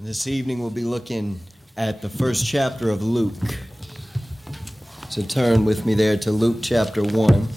And this evening we'll be looking at the first chapter of Luke. So turn with me there to Luke chapter 1.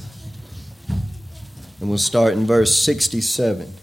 And we'll start in verse 67.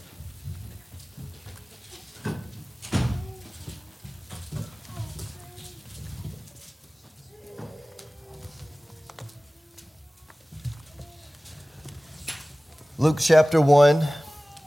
Luke chapter 1,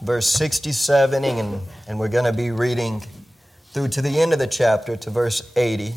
verse 67, and, and we're going to be reading through to the end of the chapter to verse 80.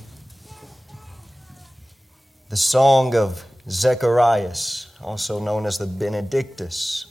The song of Zacharias, also known as the Benedictus.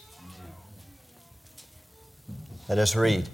Let us read.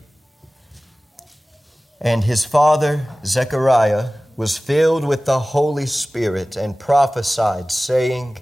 And his father, Zechariah, was filled with the Holy Spirit and prophesied, saying,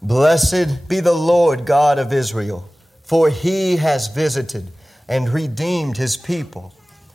Blessed be the Lord God of Israel, for he has visited and redeemed his people,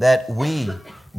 that we,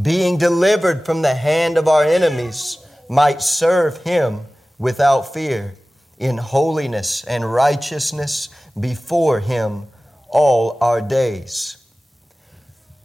being delivered from the hand of our enemies, might serve him without fear, in holiness and righteousness before him all our days.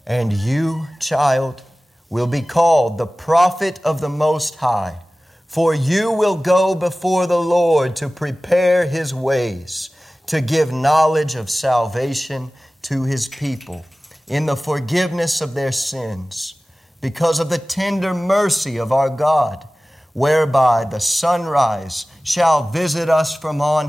And you, child, will be called the prophet of the Most High. For you will go before the Lord to prepare his ways, to give knowledge of salvation to his people in the forgiveness of their sins, because of the tender mercy of our God, whereby the sunrise shall visit us from on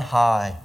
high,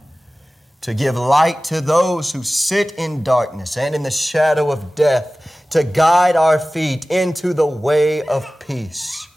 to give light to those who sit in darkness and in the shadow of death, to guide our feet into the way of peace.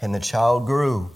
And the child grew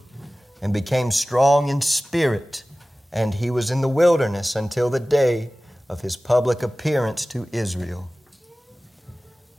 and became strong in spirit, and he was in the wilderness until the day of his public appearance to Israel.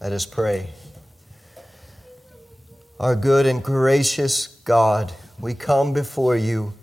Let us pray. Our good and gracious God, we come before you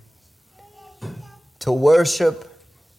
to worship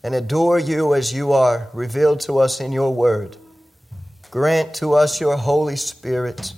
and adore you as you are revealed to us in your word. Grant to us your Holy Spirit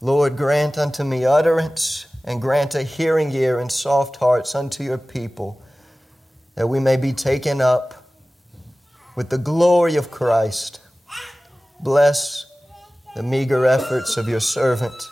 Lord, grant unto me utterance and grant a hearing ear and soft hearts unto your people, that we may be taken up with the glory of Christ. Bless the meager efforts of your servant.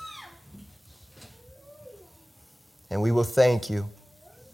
And we will thank you,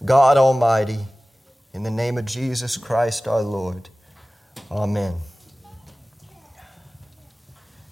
God Almighty, in the name of Jesus Christ our Lord. Amen.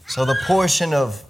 So, the portion of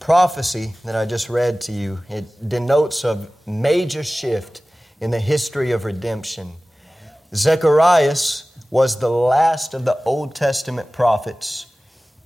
prophecy that I just read to you, it denotes a major shift in the history of redemption. Zacharias was the last of the Old Testament prophets.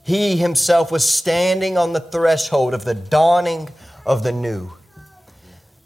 He himself was standing on the threshold of the dawning of the new.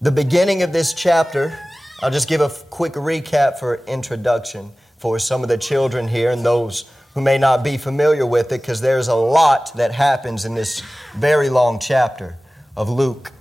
The beginning of this chapter, I'll just give a quick recap for introduction for some of the children here and those who may not be familiar with it because there's a lot that happens in this very long chapter of Luke,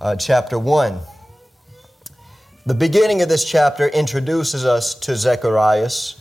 uh, chapter 1. The beginning of this chapter introduces us to Zacharias,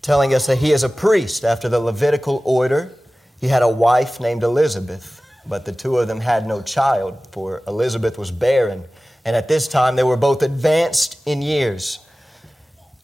telling us that he is a priest after the Levitical order. He had a wife named Elizabeth, but the two of them had no child, for Elizabeth was barren. And at this time, they were both advanced in years.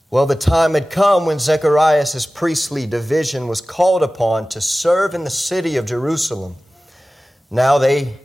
Well, the time had come when Zacharias' priestly division was called upon to serve in the city of Jerusalem. Now they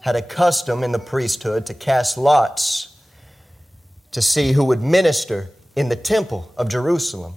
had a custom in the priesthood to cast lots to see who would minister in the temple of Jerusalem.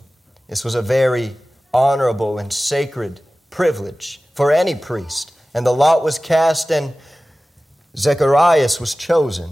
This was a very honorable and sacred privilege for any priest. And the lot was cast, and Zacharias was chosen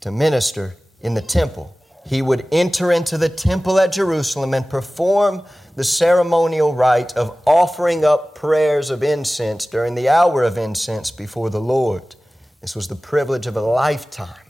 to minister in the temple he would enter into the temple at Jerusalem and perform the ceremonial rite of offering up prayers of incense during the hour of incense before the Lord. This was the privilege of a lifetime.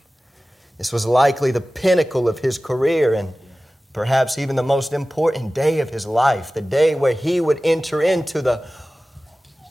This was likely the pinnacle of his career and perhaps even the most important day of his life, the day where he would enter into the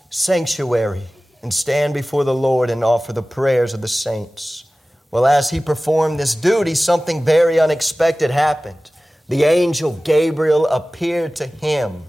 sanctuary and stand before the Lord and offer the prayers of the saints. Well, as he performed this duty, something very unexpected happened. The angel Gabriel appeared to him.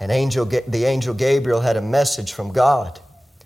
And angel, the angel Gabriel had a message from God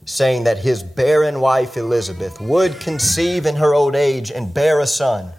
saying that his barren wife Elizabeth would conceive in her old age and bear a son.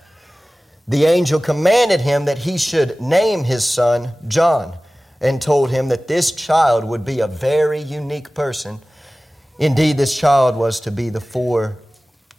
The angel commanded him that he should name his son John and told him that this child would be a very unique person. Indeed, this child was to be the fore,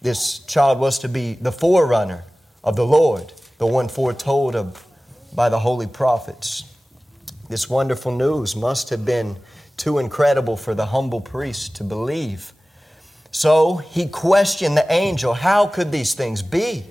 this child was to be the forerunner of the Lord, the one foretold of by the holy prophets. This wonderful news must have been too incredible for the humble priest to believe. So he questioned the angel, How could these things be?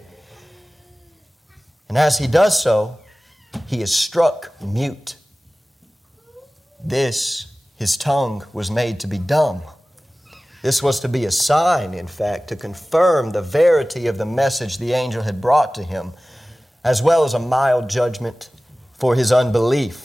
And as he does so, he is struck mute. This, his tongue was made to be dumb. This was to be a sign, in fact, to confirm the verity of the message the angel had brought to him, as well as a mild judgment for his unbelief.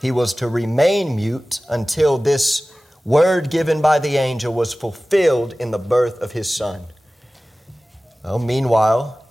He was to remain mute until this word given by the angel was fulfilled in the birth of his son. Well, meanwhile,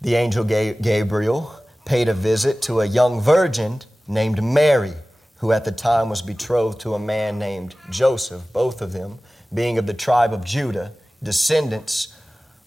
the angel Gabriel paid a visit to a young virgin named Mary, who at the time was betrothed to a man named Joseph, both of them being of the tribe of Judah, descendants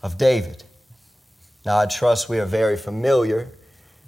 of David. Now, I trust we are very familiar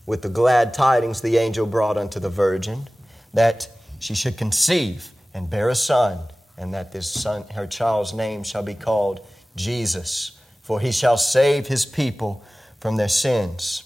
with the glad tidings the angel brought unto the virgin that she should conceive and bear a son, and that this son, her child's name shall be called Jesus, for he shall save his people from their sins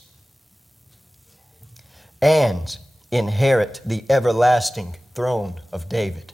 and inherit the everlasting throne of David.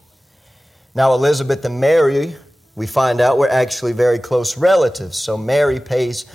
Now, Elizabeth and Mary, we find out, were actually very close relatives. So Mary pays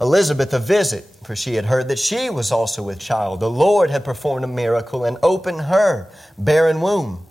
Elizabeth a visit, for she had heard that she was also with child. The Lord had performed a miracle and opened her barren womb.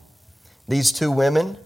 These two women,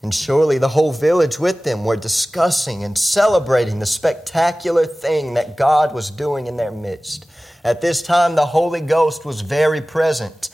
and surely the whole village with them, were discussing and celebrating the spectacular thing that God was doing in their midst. At this time, the Holy Ghost was very present,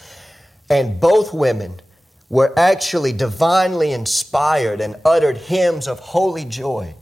and both women were actually divinely inspired and uttered hymns of holy joy.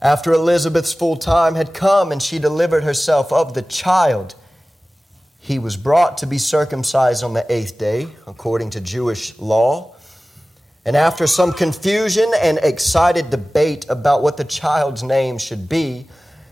After Elizabeth's full time had come and she delivered herself of the child, he was brought to be circumcised on the eighth day, according to Jewish law. And after some confusion and excited debate about what the child's name should be,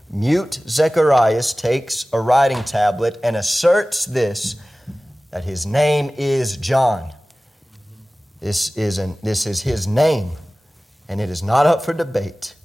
mute Zacharias takes a writing tablet and asserts this that his name is John. This is, an, this is his name, and it is not up for debate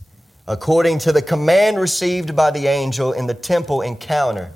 according to the command received by the angel in the temple encounter.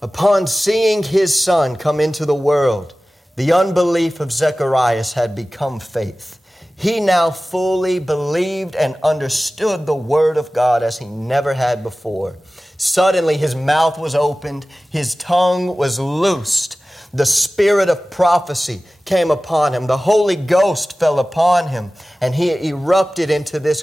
Upon seeing his son come into the world, the unbelief of Zacharias had become faith. He now fully believed and understood the word of God as he never had before. Suddenly, his mouth was opened, his tongue was loosed. The spirit of prophecy came upon him. The Holy Ghost fell upon him, and he erupted into this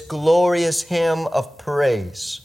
glorious hymn of praise,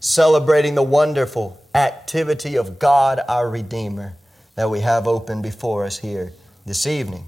celebrating the wonderful activity of God our Redeemer that we have open before us here this evening.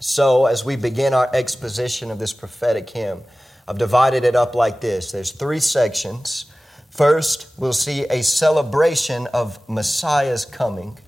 So, as we begin our exposition of this prophetic hymn, I've divided it up like this there's three sections. First, we'll see a celebration of Messiah's coming.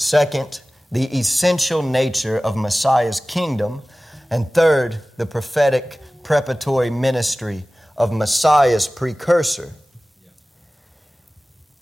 Second, the essential nature of Messiah's kingdom. And third, the prophetic preparatory ministry of Messiah's precursor.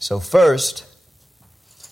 So, first,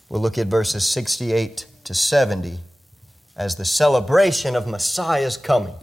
we'll look at verses 68 to 70 as the celebration of Messiah's coming.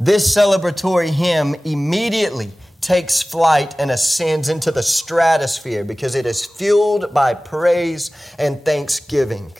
This celebratory hymn immediately takes flight and ascends into the stratosphere because it is fueled by praise and thanksgiving.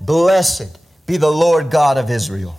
Blessed be the Lord God of Israel.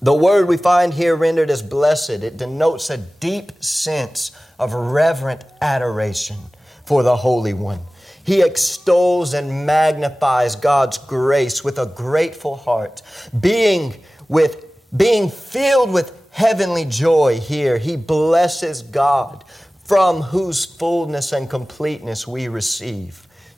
The word we find here rendered as blessed, it denotes a deep sense of reverent adoration for the Holy One. He extols and magnifies God's grace with a grateful heart, being with being filled with heavenly joy here. He blesses God from whose fullness and completeness we receive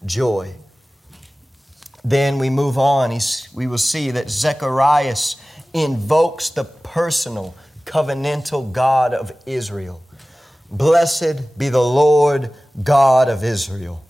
joy. then we move on. He's, we will see that Zechariah invokes the personal, covenantal God of Israel. Blessed be the Lord God of Israel.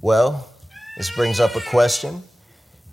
Well, this brings up a question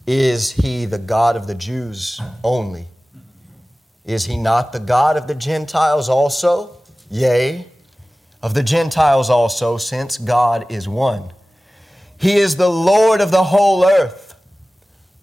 Is he the God of the Jews only? Is he not the God of the Gentiles also? Yea, of the Gentiles also, since God is one. He is the Lord of the whole earth.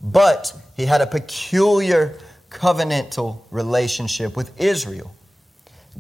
But he had a peculiar covenantal relationship with Israel.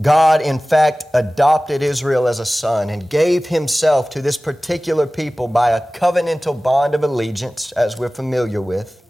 God, in fact, adopted Israel as a son and gave himself to this particular people by a covenantal bond of allegiance, as we're familiar with.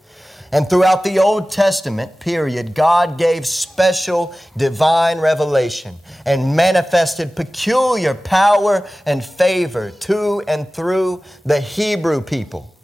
And throughout the Old Testament period, God gave special divine revelation and manifested peculiar power and favor to and through the Hebrew people.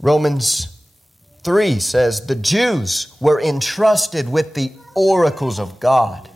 Romans 3 says, The Jews were entrusted with the oracles of God.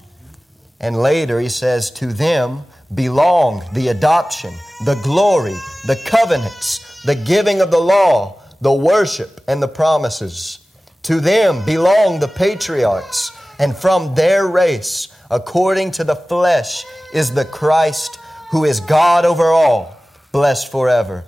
And later he says, To them belong the adoption, the glory, the covenants, the giving of the law, the worship, and the promises. To them belong the patriarchs, and from their race, according to the flesh, is the Christ who is God over all, blessed forever.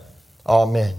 Amen.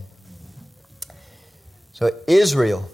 So Israel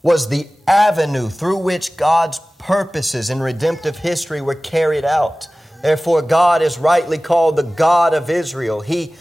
was the avenue through which God's purposes in redemptive history were carried out. Therefore, God is rightly called the God of Israel. He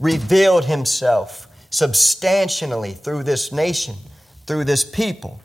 revealed himself substantially through this nation, through this people.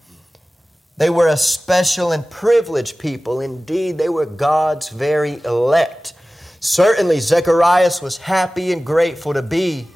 They were a special and privileged people. Indeed, they were God's very elect. Certainly, Zechariah was happy and grateful to be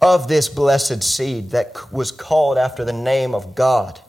of this blessed seed that was called after the name of God.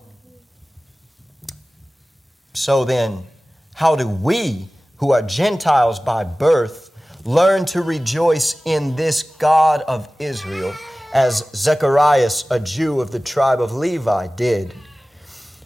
So then, how do we, who are Gentiles by birth, learn to rejoice in this God of Israel as Zechariah, a Jew of the tribe of Levi, did?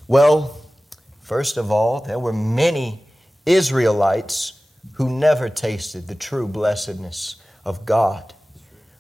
Well, first of all, there were many Israelites who never tasted the true blessedness of God.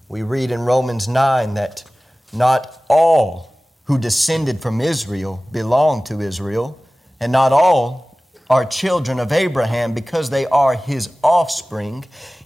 We read in Romans 9 that not all who descended from Israel belong to Israel and not all are children of Abraham because they are his offspring.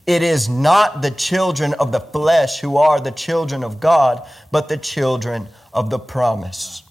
It is not the children of the flesh who are the children of God, but the children of the promise.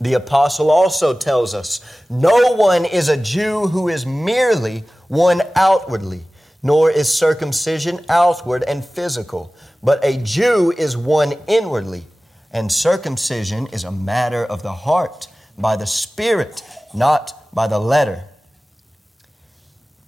The apostle also tells us no one is a Jew who is merely one outwardly, nor is circumcision outward and physical, but a Jew is one inwardly, and circumcision is a matter of the heart by the Spirit, not by the letter.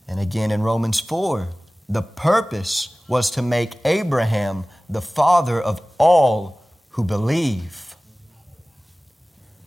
And again in Romans 4, the purpose was to make Abraham the father of all who believe.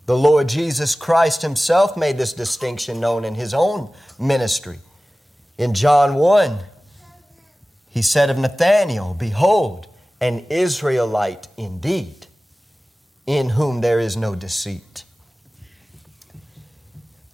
The Lord Jesus Christ himself made this distinction known in his own ministry. In John 1, he said of Nathanael, Behold, an Israelite indeed, in whom there is no deceit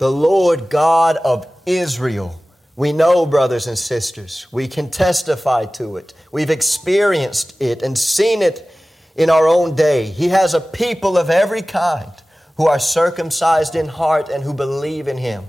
the Lord God of Israel. We know, brothers and sisters, we can testify to it. We've experienced it and seen it in our own day. He has a people of every kind who are circumcised in heart and who believe in Him.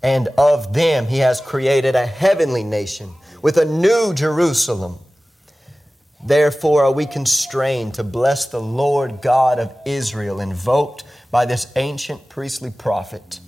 And of them, He has created a heavenly nation with a new Jerusalem. Therefore, are we constrained to bless the Lord God of Israel, invoked by this ancient priestly prophet,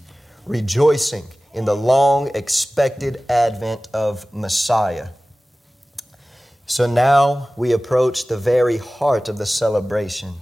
rejoicing in the long expected advent of Messiah. So now we approach the very heart of the celebration.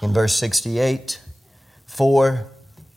In verse 68, for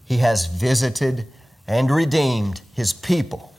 he has visited and redeemed his people.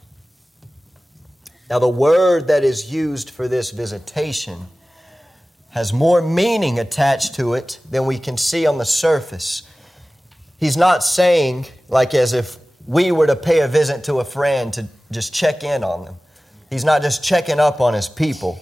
Now, the word that is used for this visitation has more meaning attached to it than we can see on the surface. He's not saying, like as if we were to pay a visit to a friend to just check in on them. He's not just checking up on his people.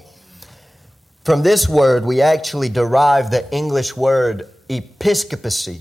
From this word, we actually derive the English word episcopacy,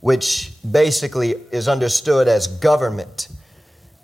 which basically is understood as government.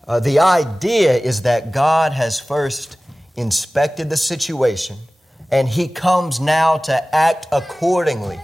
Uh, the idea is that God has first inspected the situation, and he comes now to act accordingly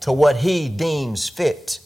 to what he deems fit.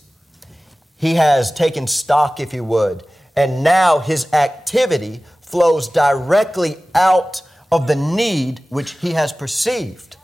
He has taken stock, if you would, and now his activity flows directly out of the need which he has perceived.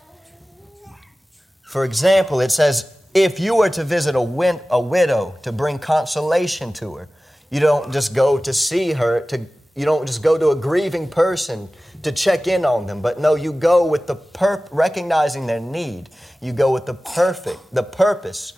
For example, it says, if you were to visit a, win- a widow to bring consolation to her, you don't just go to see her, to, you don't just go to a grieving person to check in on them, but no, you go with the perp- recognizing their need. You go with the perfect, the purpose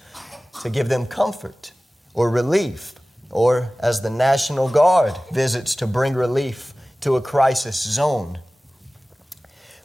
to give them comfort or relief, or as the National Guard visits to bring relief to a crisis zone.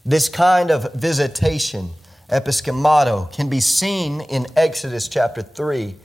This kind of visitation, episkemato, can be seen in Exodus chapter 3,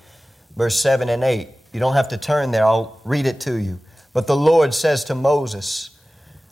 verse 7 and 8. You don't have to turn there, I'll read it to you. But the Lord says to Moses,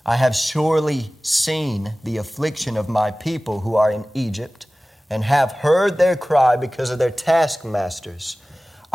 I have surely seen the affliction of my people who are in Egypt, and have heard their cry because of their taskmasters.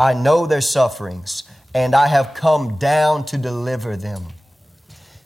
I know their sufferings, and I have come down to deliver them.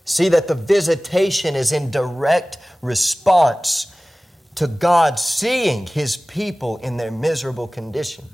See that the visitation is in direct response to God seeing his people in their miserable condition.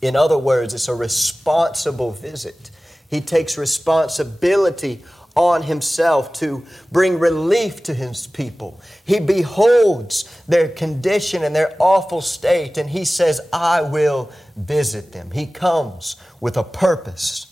In other words, it's a responsible visit. He takes responsibility on himself to bring relief to his people. He beholds their condition and their awful state, and he says, I will visit them. He comes with a purpose.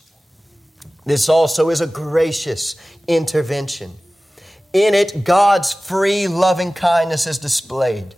This also is a gracious intervention. In it, God's free loving kindness is displayed.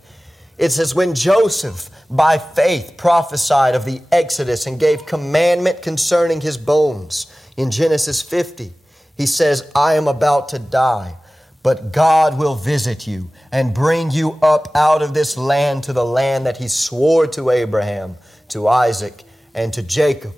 It says, When Joseph, by faith, prophesied of the Exodus and gave commandment concerning his bones in Genesis 50, he says, I am about to die, but God will visit you and bring you up out of this land to the land that he swore to Abraham, to Isaac, and to Jacob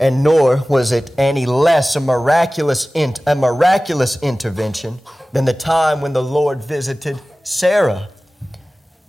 and nor was it any less a miraculous, a miraculous intervention than the time when the Lord visited Sarah,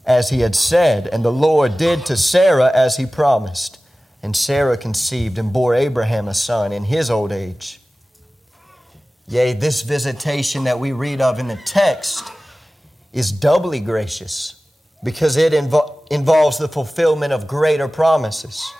as he had said, and the Lord did to Sarah as he promised. And Sarah conceived and bore Abraham a son in his old age. Yea, this visitation that we read of in the text is doubly gracious because it invo- involves the fulfillment of greater promises.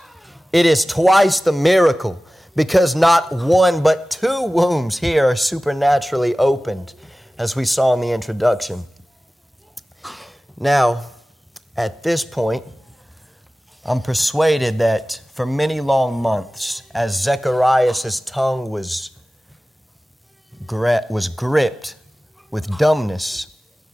It is twice the miracle because not one but two wombs here are supernaturally opened, as we saw in the introduction. Now, at this point, I'm persuaded that for many long months, as Zechariah's tongue was, was gripped with dumbness,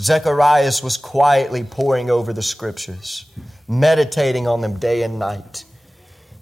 Zechariah was quietly poring over the scriptures, meditating on them day and night.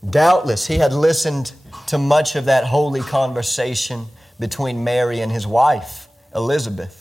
Doubtless, he had listened to much of that holy conversation between Mary and his wife, Elizabeth.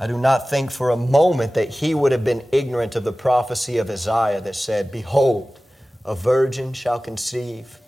I do not think for a moment that he would have been ignorant of the prophecy of Isaiah that said, Behold, a virgin shall conceive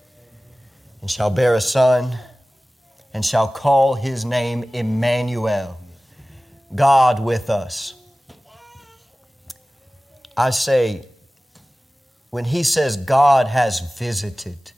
and shall bear a son and shall call his name Emmanuel, God with us. I say, when he says God has visited,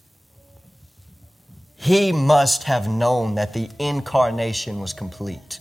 he must have known that the incarnation was complete.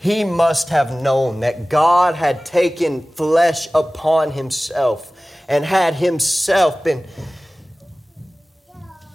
He must have known that God had taken flesh upon himself and had himself been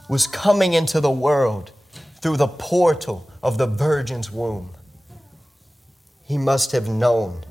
was coming into the world through the portal of the virgin's womb. He must have known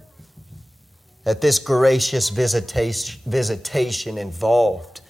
that this gracious visitation involved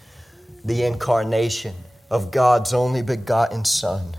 the incarnation of God's only begotten Son.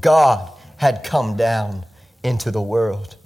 God had come down into the world.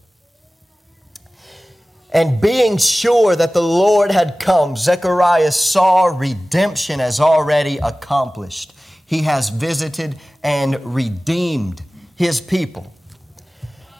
And being sure that the Lord had come, Zechariah saw redemption as already accomplished. He has visited and redeemed his people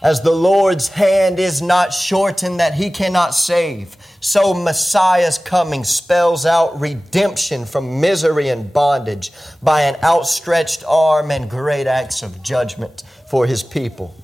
as the Lord's hand is not shortened that he cannot save, so Messiah's coming spells out redemption from misery and bondage by an outstretched arm and great acts of judgment for his people.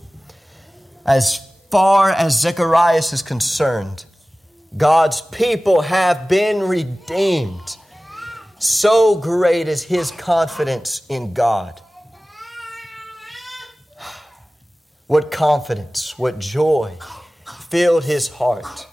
As far as Zechariah is concerned, God's people have been redeemed. So great is his confidence in God what confidence, what joy filled his heart.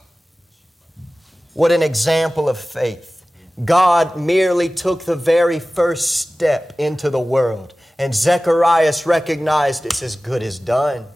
What an example of faith. God merely took the very first step into the world, and Zacharias recognized it's as good as done.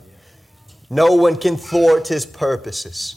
No one can thwart his purposes,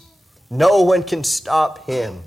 no one can stop him.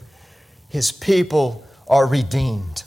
His people are redeemed.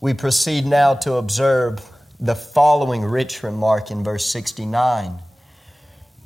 We proceed now to observe the following rich remark in verse 69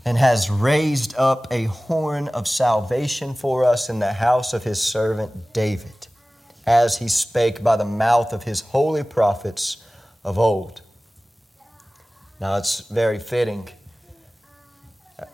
and has raised up a horn of salvation for us in the house of his servant David, as he spake by the mouth of his holy prophets of old. Now it's very fitting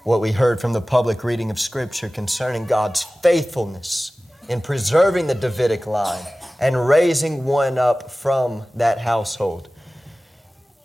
what we heard from the public reading of Scripture concerning God's faithfulness in preserving the Davidic line and raising one up from that household.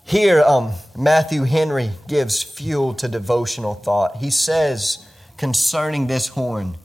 Here, um, Matthew Henry gives fuel to devotional thought. He says concerning this horn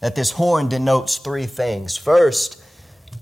that this horn denotes three things. First,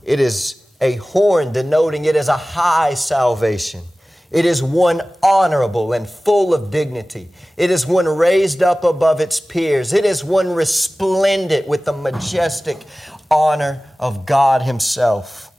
it is a horn denoting it as a high salvation. It is one honorable and full of dignity. It is one raised up above its peers. It is one resplendent with the majestic honor of God Himself.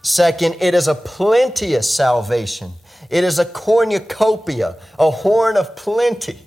Second, it is a plenteous salvation. It is a cornucopia, a horn of plenty,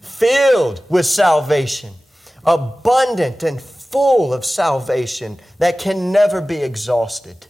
filled with salvation, abundant and full of salvation that can never be exhausted.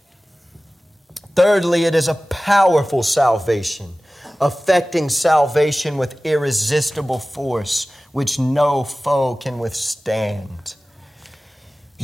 Thirdly, it is a powerful salvation, affecting salvation with irresistible force, which no foe can withstand.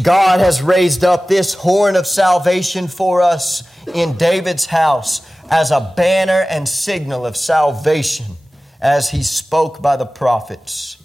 God has raised up this horn of salvation for us in David's house as a banner and signal of salvation as he spoke by the prophets.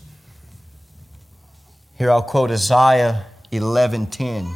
Here I'll quote Isaiah 11:10.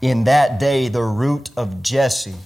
In that day the root of Jesse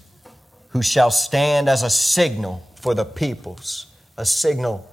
who shall stand as a signal for the peoples. A signal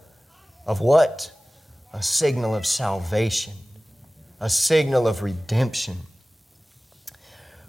of what? A signal of salvation. A signal of redemption.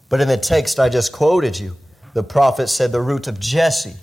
But in the text I just quoted you, the prophet said the root of Jesse,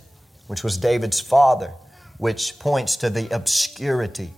which was David's father, which points to the obscurity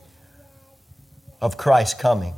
of Christ's coming.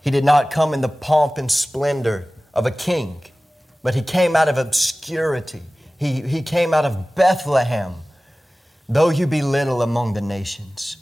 He did not come in the pomp and splendor of a king, but he came out of obscurity. He, he came out of Bethlehem, though you be little among the nations.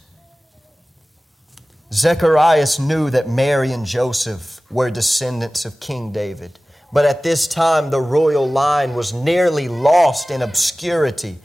Zacharias knew that Mary and Joseph were descendants of King David. But at this time, the royal line was nearly lost in obscurity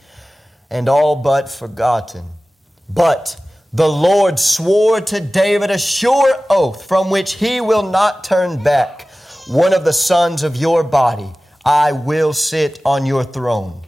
and all but forgotten. But the Lord swore to David a sure oath from which he will not turn back. One of the sons of your body, I will sit on your throne.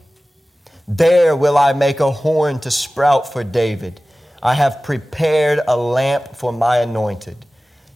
There will I make a horn to sprout for David. I have prepared a lamp for my anointed.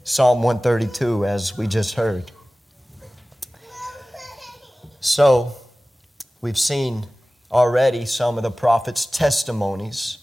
Psalm 132, as we just heard. So, we've seen already some of the prophet's testimonies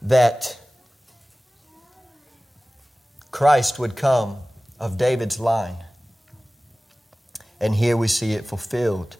that Christ would come of David's line. And here we see it fulfilled.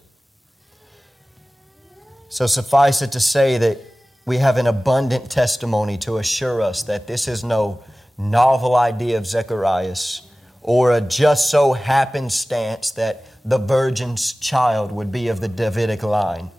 So, suffice it to say that we have an abundant testimony to assure us that this is no novel idea of Zacharias or a just so happenstance that the virgin's child would be of the Davidic line.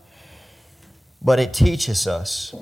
But it teaches us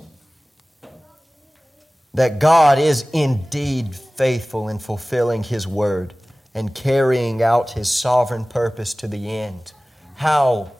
that God is indeed faithful in fulfilling His word and carrying out His sovereign purpose to the end. How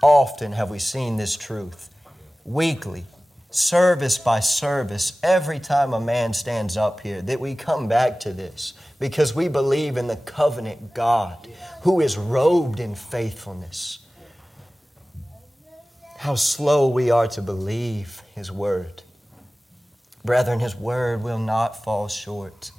often have we seen this truth? Weekly, service by service, every time a man stands up here, that we come back to this because we believe in the covenant God who is robed in faithfulness. How slow we are to believe His word. Brethren, His word will not fall short.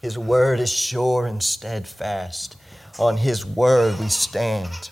His word is sure and steadfast. On His word we stand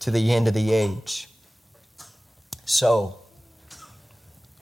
to the end of the age. So,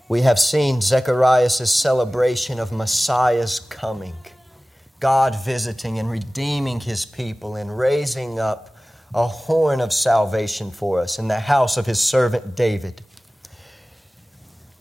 we have seen Zechariah's celebration of Messiah's coming, God visiting and redeeming his people and raising up a horn of salvation for us in the house of his servant David.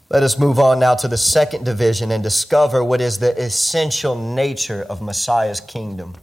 Let us move on now to the second division and discover what is the essential nature of Messiah's kingdom.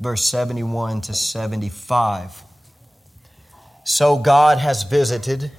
Verse 71 to 75. So God has visited,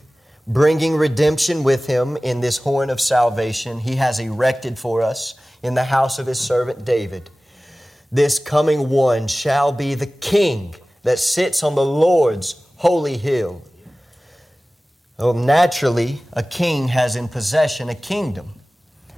bringing redemption with him in this horn of salvation he has erected for us in the house of his servant David. This coming one shall be the king that sits on the Lord's holy hill. Well, naturally, a king has in possession a kingdom,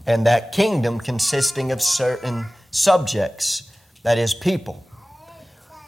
and that kingdom consisting of certain subjects, that is, people.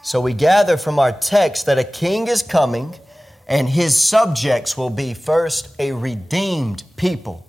So we gather from our text that a king is coming, and his subjects will be first a redeemed people.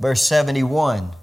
Verse 71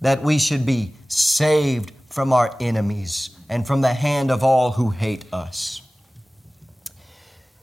that we should be saved from our enemies and from the hand of all who hate us.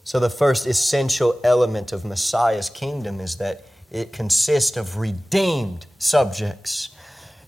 So, the first essential element of Messiah's kingdom is that it consists of redeemed subjects.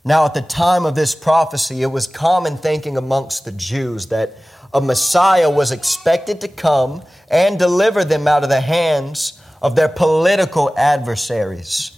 Now, at the time of this prophecy, it was common thinking amongst the Jews that a Messiah was expected to come and deliver them out of the hands of their political adversaries.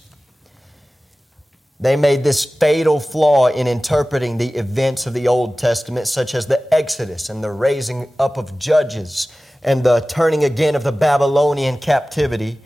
They made this fatal flaw in interpreting the events of the Old Testament, such as the Exodus and the raising up of judges and the turning again of the Babylonian captivity,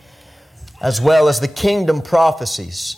as well as the kingdom prophecies,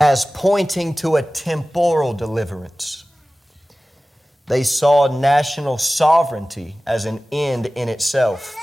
as pointing to a temporal deliverance. They saw national sovereignty as an end in itself.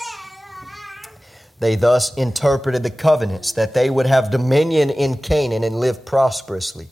They thus interpreted the covenants that they would have dominion in Canaan and live prosperously.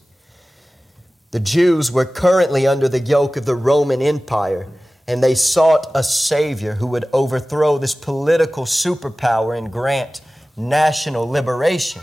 The Jews were currently under the yoke of the Roman Empire and they sought a Savior who would overthrow this political superpower and grant national liberation.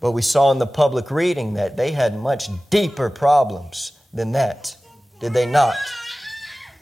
But we saw in the public reading that they had much deeper problems than that, did they not?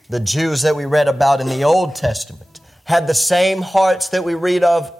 The Jews that we read about in the Old Testament had the same hearts that we read of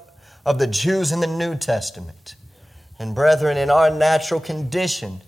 of the Jews in the New Testament. And brethren, in our natural condition,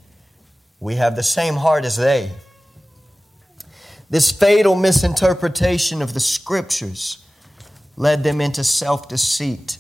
we have the same heart as they. This fatal misinterpretation of the scriptures led them into self deceit,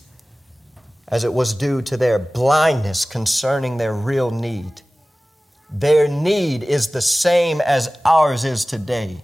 as it was due to their blindness concerning their real need. Their need is the same as ours is today.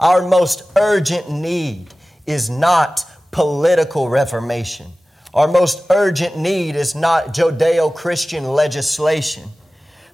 Our most urgent need is not political reformation. Our most urgent need is not Judeo Christian legislation.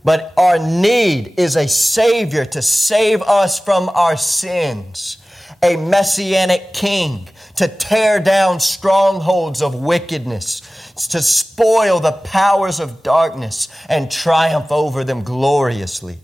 But our need is a Savior to save us from our sins, a messianic king to tear down strongholds of wickedness, to spoil the powers of darkness and triumph over them gloriously.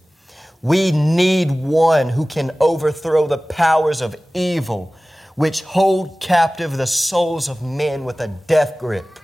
We need one who can overthrow the powers of evil, which hold captive the souls of men with a death grip.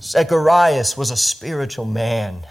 Zacharias was a spiritual man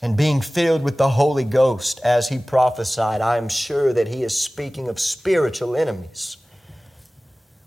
and being filled with the Holy Ghost as he prophesied, I am sure that he is speaking of spiritual enemies.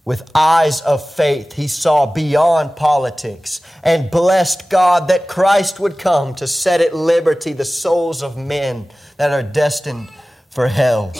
With eyes of faith, he saw beyond politics and blessed God that Christ would come to set at liberty the souls of men that are destined for hell.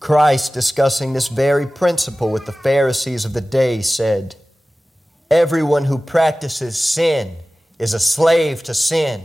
Christ, discussing this very principle with the Pharisees of the day, said, Everyone who practices sin is a slave to sin.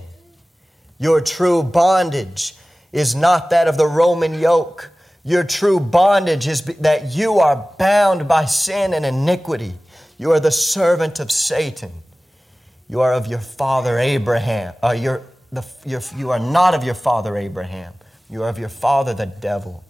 Your true bondage is not that of the Roman yoke. Your true bondage is that you are bound by sin and iniquity. You are the servant of Satan. You are of your father Abraham. Uh, the, you are not of your father Abraham. You are of your father the devil.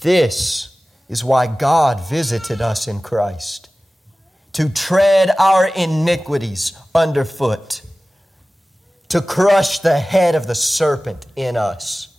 This is why God visited us in Christ to tread our iniquities underfoot, to crush the head of the serpent in us.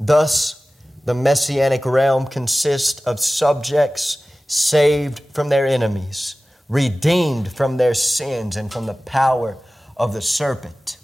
Thus, the messianic realm consists of subjects saved from their enemies, redeemed from their sins and from the power of the serpent.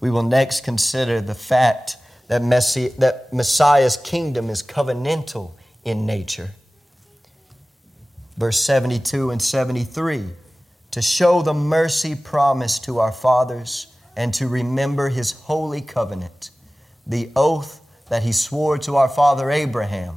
We will next consider the fact that, Messi- that Messiah's kingdom is covenantal in nature verse 72 and 73. to show the mercy promised to our fathers and to remember his holy covenant, the oath that he swore to our father Abraham,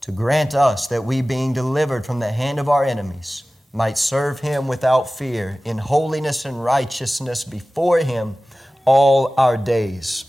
to grant us that we, being delivered from the hand of our enemies, might serve him without fear in holiness and righteousness before him all our days.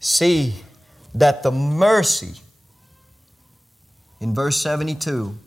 See that the mercy in verse 72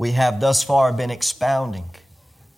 we have thus far been expounding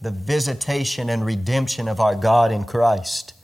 the visitation and redemption of our God in Christ.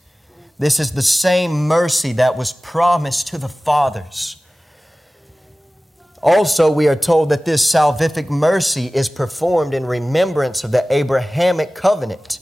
This is the same mercy that was promised to the fathers. Also, we are told that this salvific mercy is performed in remembrance of the Abrahamic covenant.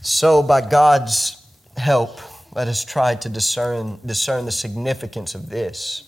So, by God's help, let us try to discern, discern the significance of this.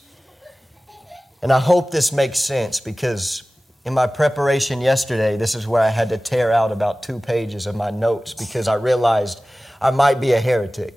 And I hope this makes sense because in my preparation yesterday, this is where I had to tear out about two pages of my notes because I realized I might be a heretic.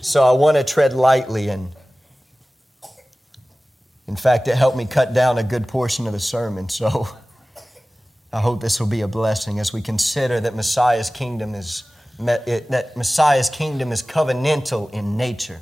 So I want to tread lightly and in fact, it helped me cut down a good portion of the sermon. So I hope this will be a blessing as we consider that Messiah's kingdom is that Messiah's kingdom is covenantal in nature.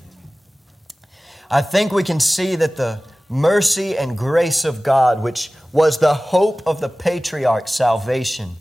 I think we can see that the mercy and grace of God, which was the hope of the patriarch's salvation,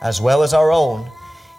as well as our own,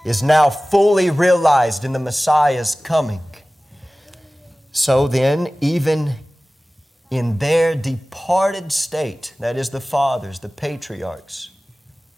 is now fully realized in the Messiah's coming. So then, even in their departed state, that is the fathers, the patriarchs,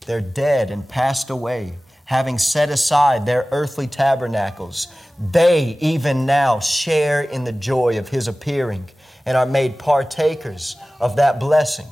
they're dead and passed away, having set aside their earthly tabernacles, they even now share in the joy of his appearing and are made partakers of that blessing.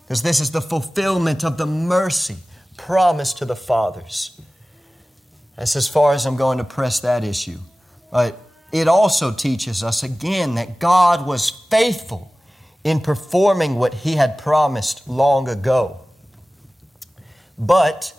Because this is the fulfillment of the mercy promised to the fathers. That's as far as I'm going to press that issue. But it also teaches us again that God was faithful in performing what He had promised long ago. But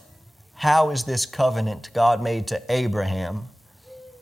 how is this covenant God made to Abraham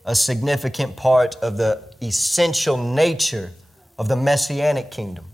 a significant part of the essential nature of the messianic kingdom?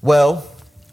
Well,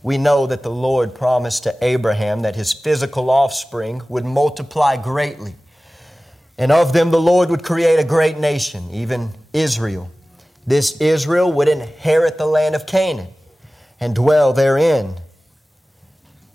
we know that the Lord promised to Abraham that his physical offspring would multiply greatly. And of them the Lord would create a great nation, even Israel. This Israel would inherit the land of Canaan and dwell therein.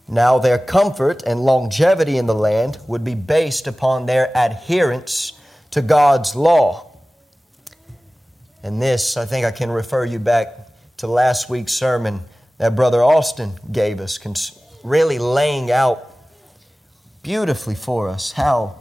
Now, their comfort and longevity in the land would be based upon their adherence to God's law. And this, I think I can refer you back to last week's sermon that Brother Austin gave us, really laying out beautifully for us how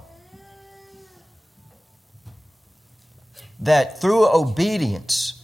that through obedience,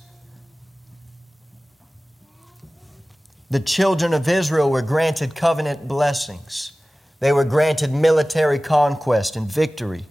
the children of Israel were granted covenant blessings. They were granted military conquest and victory.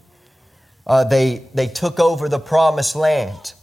Uh, they, they took over the promised land.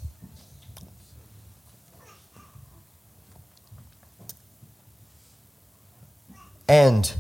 And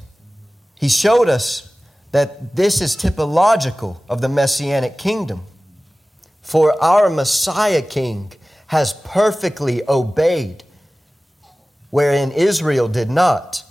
he showed us that this is typological of the messianic kingdom. For our Messiah King has perfectly obeyed, wherein Israel did not.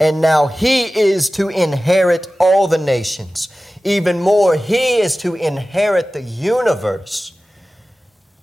And now he is to inherit all the nations. Even more, he is to inherit the universe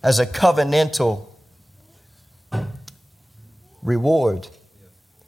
as a covenantal reward.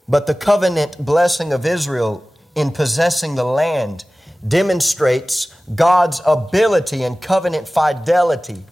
But the covenant blessing of Israel in possessing the land demonstrates God's ability and covenant fidelity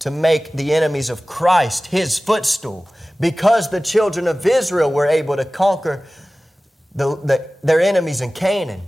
to make the enemies of Christ his footstool. Because the children of Israel were able to conquer the, the, their enemies in Canaan,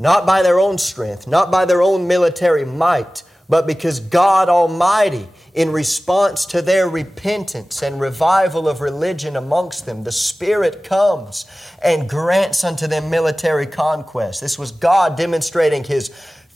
not by their own strength, not by their own military might, but because God Almighty, in response to their repentance and revival of religion amongst them, the Spirit comes and grants unto them military conquest. This was God demonstrating His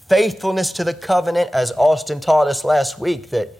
faithfulness to the covenant, as Austin taught us last week, that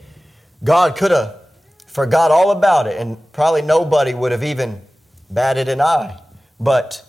God could have forgot all about it, and probably nobody would have even batted an eye. But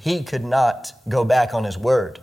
he could not go back on his word.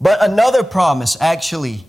But another promise actually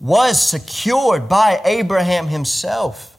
was secured by Abraham himself,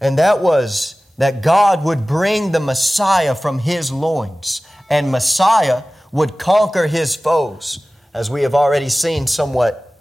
and that was that God would bring the Messiah from his loins, and Messiah would conquer his foes, as we have already seen somewhat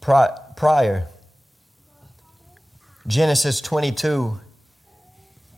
prior. Genesis 22,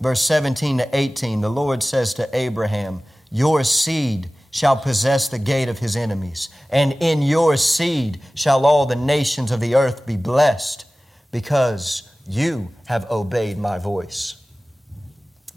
verse 17 to 18, the Lord says to Abraham, Your seed shall possess the gate of his enemies, and in your seed shall all the nations of the earth be blessed, because you have obeyed my voice.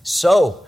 So,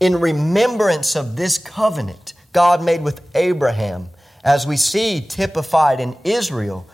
in remembrance of this covenant God made with Abraham, as we see typified in Israel,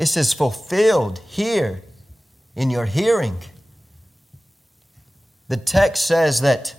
This is fulfilled here in your hearing. The text says that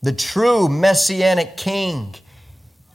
the true messianic king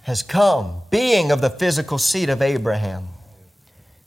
has come, being of the physical seed of Abraham.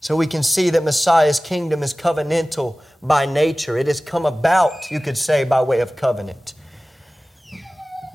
So we can see that Messiah's kingdom is covenantal by nature. It has come about, you could say, by way of covenant.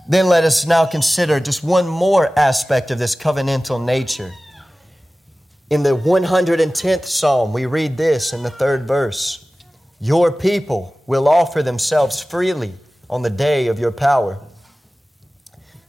Then let us now consider just one more aspect of this covenantal nature. In the 110th Psalm, we read this in the third verse Your people will offer themselves freely on the day of your power.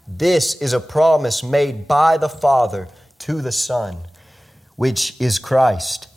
This is a promise made by the Father to the Son, which is Christ.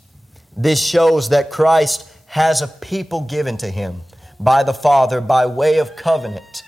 This shows that Christ has a people given to him by the Father by way of covenant,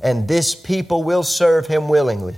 and this people will serve him willingly.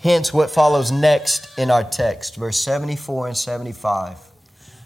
Hence, what follows next in our text, verse 74 and 75,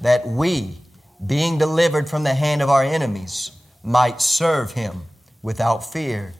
that we, being delivered from the hand of our enemies, might serve him without fear,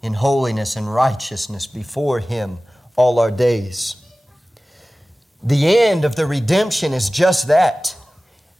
in holiness and righteousness before him all our days. The end of the redemption is just that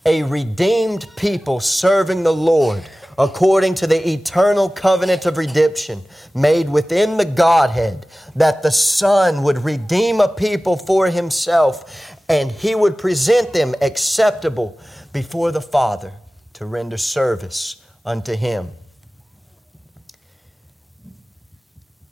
a redeemed people serving the Lord according to the eternal covenant of redemption made within the Godhead, that the Son would redeem a people for himself and he would present them acceptable before the Father to render service unto him.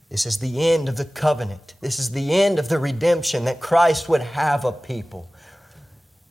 This is the end of the covenant. This is the end of the redemption that Christ would have a people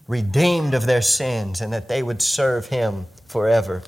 redeemed of their sins and that they would serve him forever.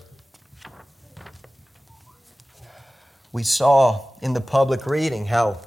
We saw in the public reading how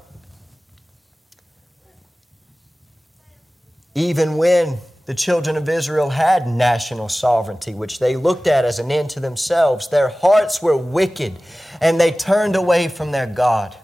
even when the children of Israel had national sovereignty, which they looked at as an end to themselves, their hearts were wicked and they turned away from their God.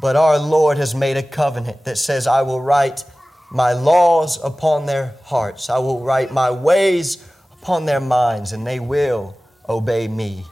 But our Lord has made a covenant that says, I will write my laws upon their hearts, I will write my ways upon their minds, and they will obey me.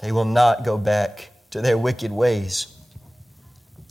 They will not go back to their wicked ways.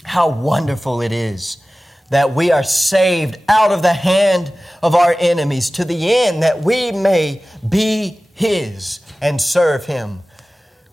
How wonderful it is that we are saved out of the hand of our enemies to the end that we may be His and serve Him.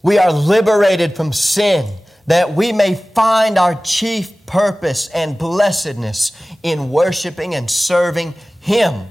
We are liberated from sin that we may find our chief purpose and blessedness in worshiping and serving Him.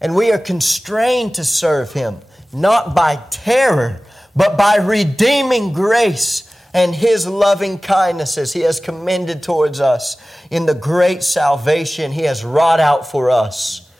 And we are constrained to serve Him not by terror, but by redeeming grace and His loving kindnesses He has commended towards us in the great salvation He has wrought out for us,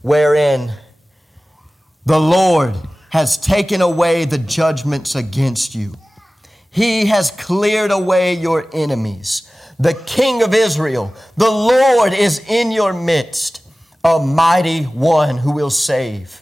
wherein the Lord has taken away the judgments against you. He has cleared away your enemies. The King of Israel, the Lord is in your midst, a mighty one who will save.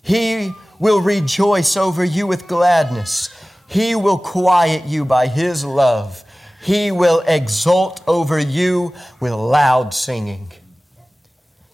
He will rejoice over you with gladness. He will quiet you by His love. He will exult over you with loud singing.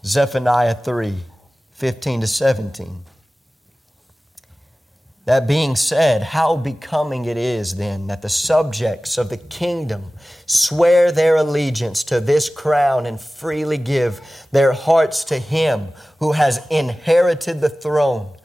Zephaniah 3 15 to 17. That being said, how becoming it is then that the subjects of the kingdom swear their allegiance to this crown and freely give their hearts to Him who has inherited the throne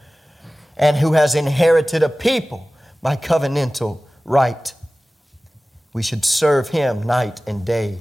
and who has inherited a people by covenantal right. We should serve him night and day.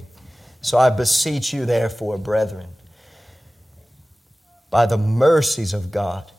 So I beseech you, therefore, brethren, by the mercies of God,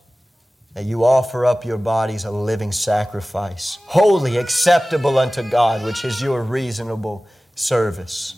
that you offer up your bodies a living sacrifice, holy, acceptable unto God, which is your reasonable service.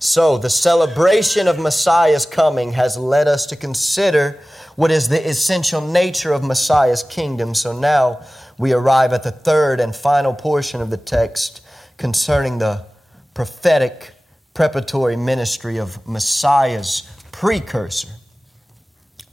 So, the celebration of Messiah's coming has led us to consider what is the essential nature of Messiah's kingdom. So now we arrive at the third and final portion of the text concerning the prophetic preparatory ministry of Messiah's precursor.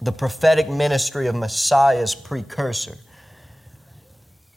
The prophetic ministry of Messiah's precursor.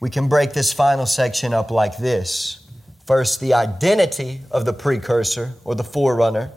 We can break this final section up like this first, the identity of the precursor or the forerunner,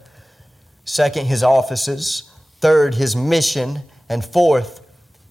second, his offices, third, his mission, and fourth,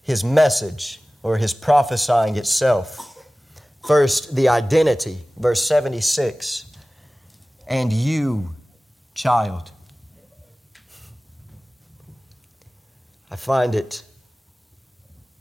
his message or his prophesying itself. First, the identity, verse 76. And you, child. I find it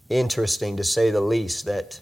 interesting to say the least that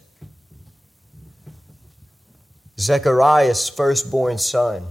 Zechariah's firstborn son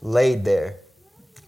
laid there,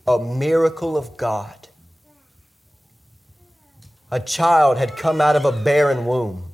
a miracle of God. A child had come out of a barren womb.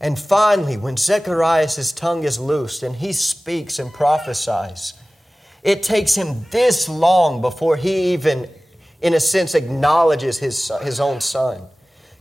And finally, when Zechariah's tongue is loosed and he speaks and prophesies, it takes him this long before he even, in a sense, acknowledges his, his own son.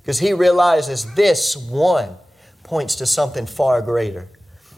Because he realizes this one points to something far greater.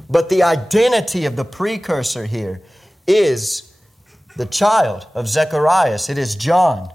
But the identity of the precursor here is the child of Zechariah. It is John.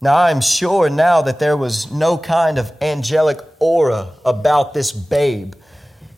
Now, I'm sure now that there was no kind of angelic aura about this babe,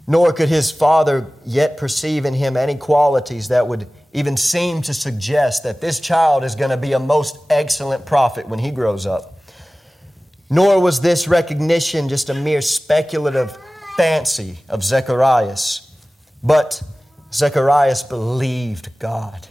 nor could his father yet perceive in him any qualities that would even seem to suggest that this child is going to be a most excellent prophet when he grows up. Nor was this recognition just a mere speculative fancy of Zechariah's, but Zechariah believed God.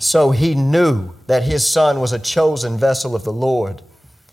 So he knew that his son was a chosen vessel of the Lord,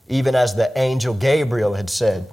even as the angel Gabriel had said.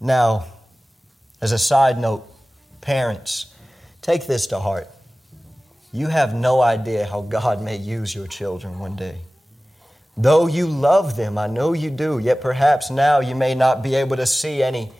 Now, as a side note, parents, take this to heart. You have no idea how God may use your children one day. Though you love them, I know you do, yet perhaps now you may not be able to see any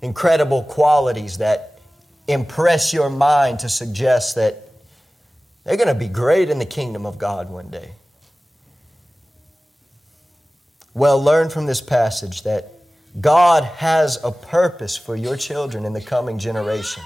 incredible qualities that impress your mind to suggest that they're going to be great in the kingdom of God one day. Well, learn from this passage that God has a purpose for your children in the coming generation.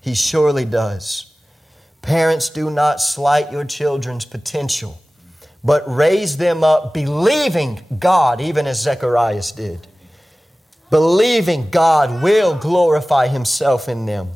He surely does. Parents, do not slight your children's potential, but raise them up believing God, even as Zechariah did. Believing God will glorify Himself in them.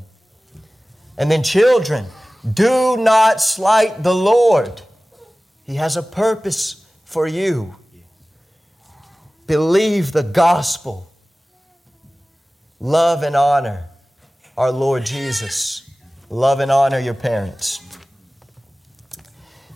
And then, children, do not slight the Lord. He has a purpose for you. Believe the gospel. Love and honor our Lord Jesus. Love and honor your parents.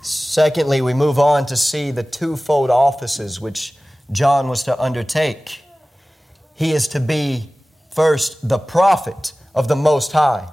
Secondly, we move on to see the twofold offices which John was to undertake. He is to be, first, the prophet of the Most High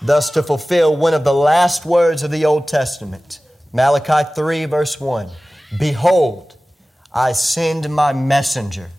thus to fulfill one of the last words of the Old Testament. Malachi 3, verse 1 Behold, I send my messenger.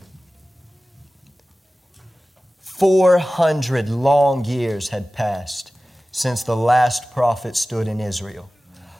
400 long years had passed since the last prophet stood in Israel.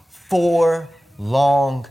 Four long,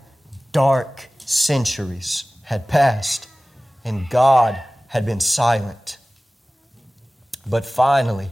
dark centuries had passed, and God had been silent. But finally,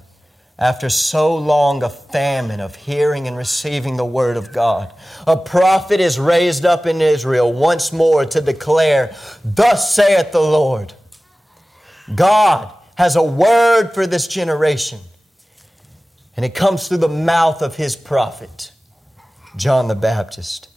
after so long a famine of hearing and receiving the word of God. A prophet is raised up in Israel once more to declare, Thus saith the Lord. God has a word for this generation, and it comes through the mouth of his prophet, John the Baptist.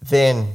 Then,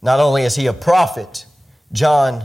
not only is he a prophet, John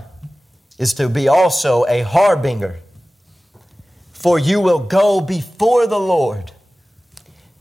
is to be also a harbinger for you will go before the Lord.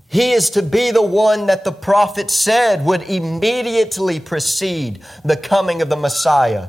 He is to be the one that the prophet said would immediately precede the coming of the Messiah.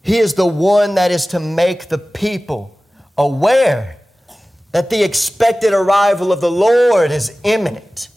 He is the one that is to make the people aware that the expected arrival of the Lord is imminent.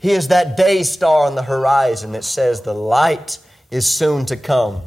He is that day star on the horizon that says the light is soon to come.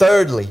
Thirdly,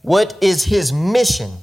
what is his mission?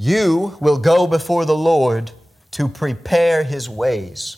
You will go before the Lord to prepare his ways.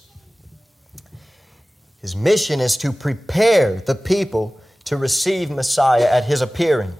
His mission is to prepare the people to receive Messiah at his appearing.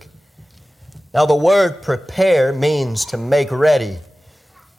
Now, the word prepare means to make ready,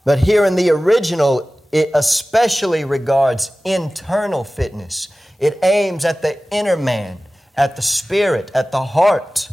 but here in the original, it especially regards internal fitness. It aims at the inner man, at the spirit, at the heart.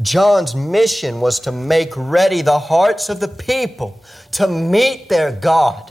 John's mission was to make ready the hearts of the people to meet their God,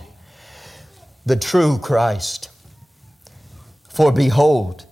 the true Christ. For behold,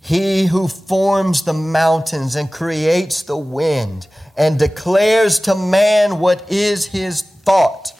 he who forms the mountains and creates the wind and declares to man what is his thought,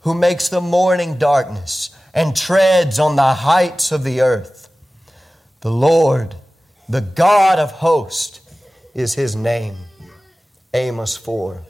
who makes the morning darkness and treads on the heights of the earth. The Lord, the God of hosts, is his name. Amos 4.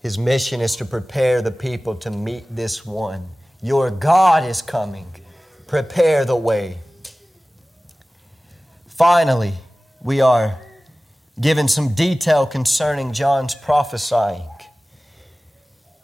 His mission is to prepare the people to meet this one. Your God is coming. Prepare the way. Finally, we are given some detail concerning John's prophesying.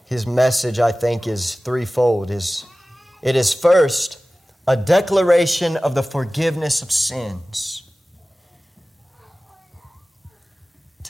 His message, I think, is threefold. It is first a declaration of the forgiveness of sins.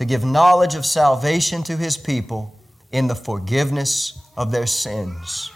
To give knowledge of salvation to his people in the forgiveness of their sins.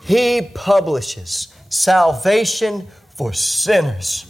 He publishes salvation for sinners.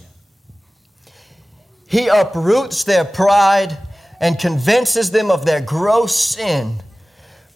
He uproots their pride and convinces them of their gross sin.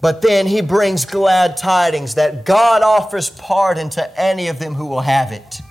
But then he brings glad tidings that God offers pardon to any of them who will have it.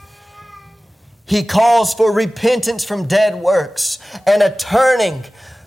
He calls for repentance from dead works and a turning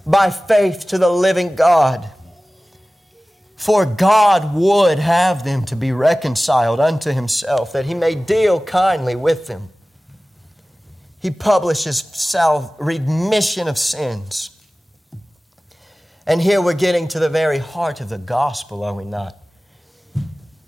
by faith to the living God. For God would have them to be reconciled unto Himself, that He may deal kindly with them. He publishes self remission of sins. And here we're getting to the very heart of the gospel, are we not?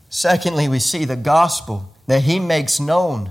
Secondly, we see the gospel that He makes known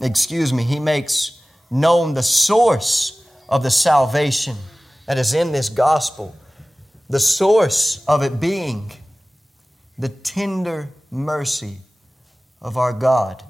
excuse me, he makes known the source of the salvation that is in this gospel. The source of it being the tender mercy of our God.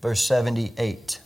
Verse 78.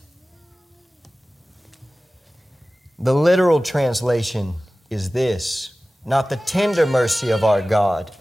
The literal translation is this not the tender mercy of our God,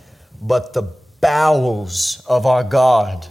but the bowels of our God.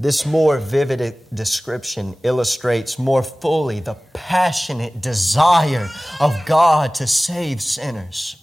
This more vivid description illustrates more fully the passionate desire of God to save sinners.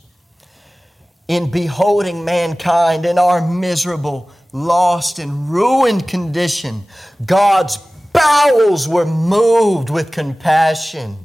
In beholding mankind in our miserable, lost, and ruined condition, God's bowels were moved with compassion.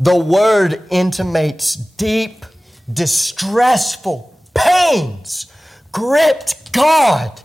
The word intimates deep, distressful pains gripped God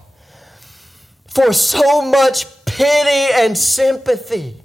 for so much pity and sympathy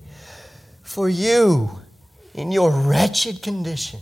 for you in your wretched condition.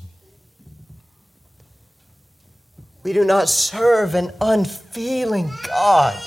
We do not serve an unfeeling God,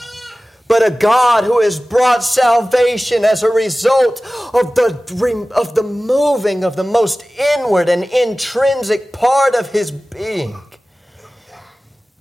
but a God who has brought salvation as a result of the, of the moving of the most inward and intrinsic part of his being.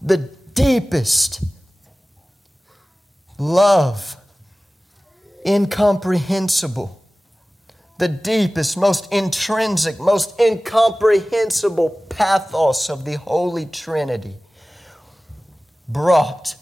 The deepest love, incomprehensible, the deepest, most intrinsic, most incomprehensible pathos of the Holy Trinity brought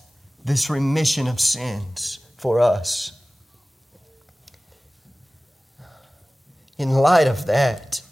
this remission of sins for us. In light of that,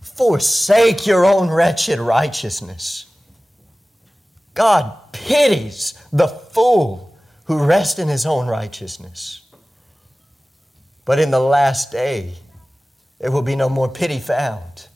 forsake your own wretched righteousness. God pities the fool who rest in his own righteousness. But in the last day, there will be no more pity found,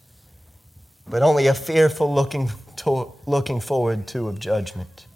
but only a fearful looking, to, looking forward to of judgment.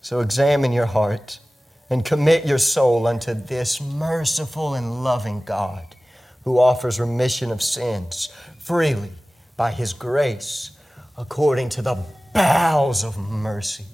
So examine your heart and commit your soul unto this merciful and loving God who offers remission of sins freely by his grace according to the bowels of mercy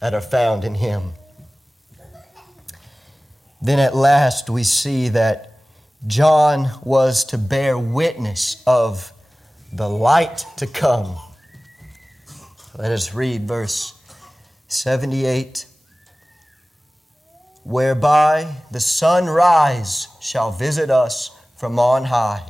that are found in Him. Then at last we see that John was to bear witness of the light to come. Let us read verse 78 Whereby the sunrise shall visit us from on high,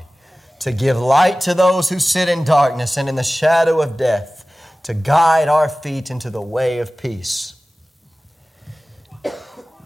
to give light to those who sit in darkness and in the shadow of death, to guide our feet into the way of peace.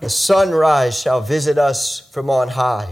The sunrise shall visit us from on high.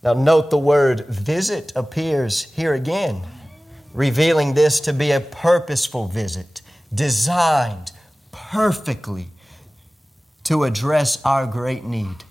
Now, note the word visit appears here again, revealing this to be a purposeful visit, designed perfectly to address our great need.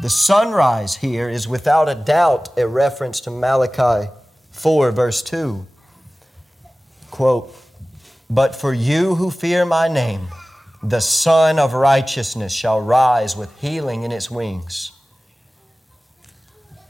The sunrise here is without a doubt a reference to Malachi 4, verse 2. Quote, But for you who fear my name, the Sun of Righteousness shall rise with healing in its wings.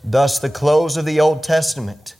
Thus, the close of the Old Testament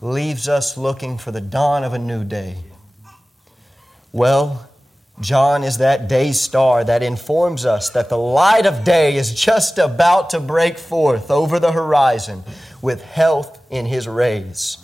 leaves us looking for the dawn of a new day. Well, John is that day star that informs us that the light of day is just about to break forth over the horizon with health in his rays.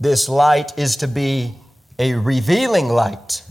This light is to be a revealing light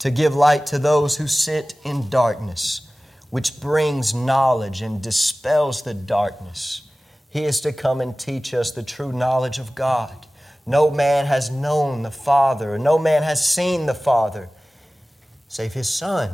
to give light to those who sit in darkness, which brings knowledge and dispels the darkness. He is to come and teach us the true knowledge of God. No man has known the Father, no man has seen the Father, save his Son,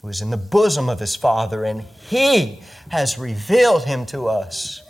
who is in the bosom of his Father, and he has revealed him to us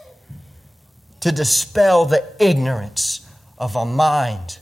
to dispel the ignorance of a mind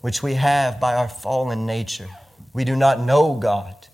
which we have by our fallen nature. We do not know God.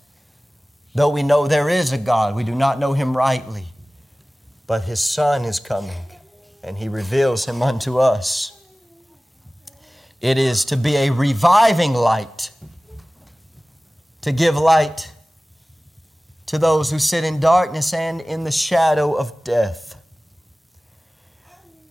Though we know there is a God, we do not know him rightly. But his Son is coming, and he reveals him unto us. It is to be a reviving light, to give light to those who sit in darkness and in the shadow of death,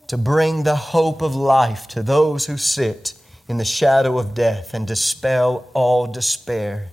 to bring the hope of life to those who sit in the shadow of death and dispel all despair.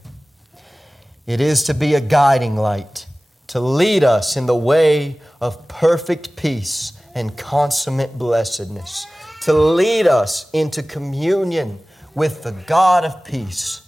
It is to be a guiding light, to lead us in the way of perfect peace and consummate blessedness, to lead us into communion with the God of peace.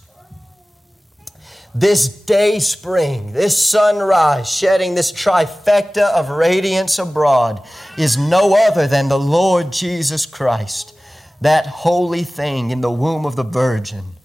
This day spring, this sunrise, shedding this trifecta of radiance abroad, is no other than the Lord Jesus Christ that holy thing in the womb of the Virgin,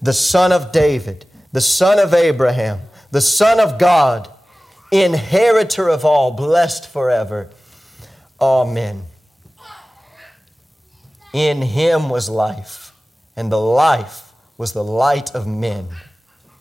the Son of David, the Son of Abraham, the Son of God, inheritor of all, blessed forever. Amen. In him was life, and the life was the light of men.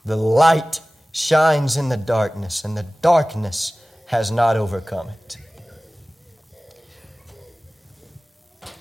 The light shines in the darkness, and the darkness has not overcome it.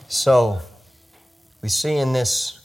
So, we see in this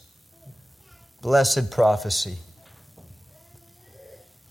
blessed prophecy,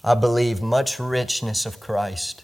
I believe, much richness of Christ.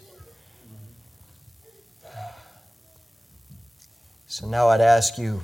So now I'd ask you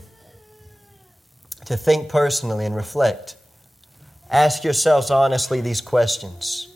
to think personally and reflect. Ask yourselves honestly these questions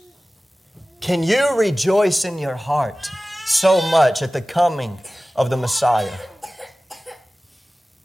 Can you rejoice in your heart so much at the coming of the Messiah?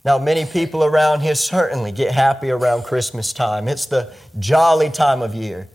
Now, many people around here certainly get happy around Christmas time. It's the jolly time of year.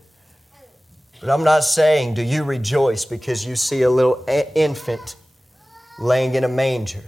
But I'm not saying, do you rejoice because you see a little infant laying in a manger?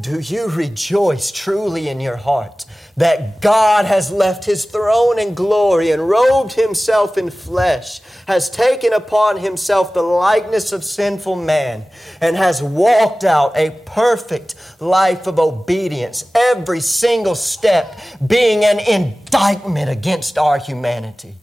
Do you rejoice truly in your heart that God has left his throne in glory and robed himself in flesh, has taken upon himself the likeness of sinful man, and has walked out a perfect life of obedience, every single step being an indictment against our humanity?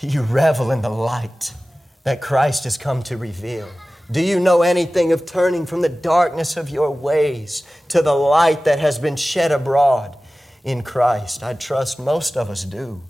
Do you revel in the light that Christ has come to reveal? Do you know anything of turning from the darkness of your ways to the light that has been shed abroad in Christ? I trust most of us do.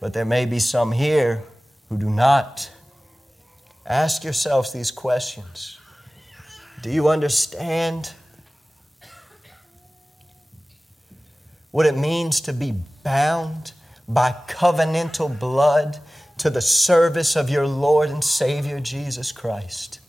But there may be some here who do not. Ask yourselves these questions Do you understand what it means to be bound by covenantal blood to the service of your Lord and Savior Jesus Christ.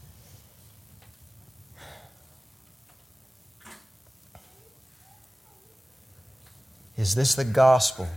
Is this the gospel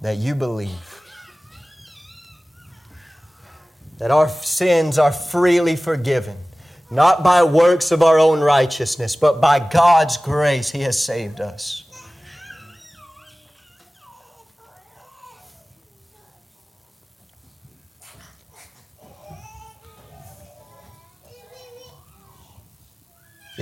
that you believe? That our sins are freely forgiven, not by works of our own righteousness, but by God's grace, He has saved us.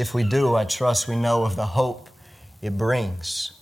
If we do, I trust we know of the hope it brings,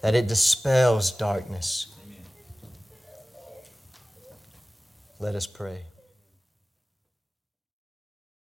that it dispels darkness. Let us pray.